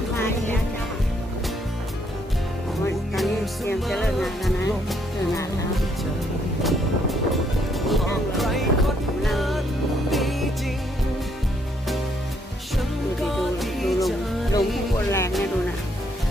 นมกแล้วจ้าตอนนี้เตรียมจะเลิกงานแล้นะเลิกงานแล้วลมบนแรงนะดูนะ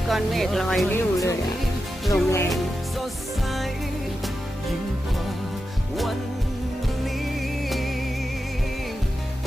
ก้อนเมฆลอยริ้วเลยลมแรง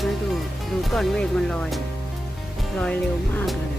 มาดูดูก้อนเมฆมันลอย ลอยเร็วมากเลย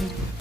you.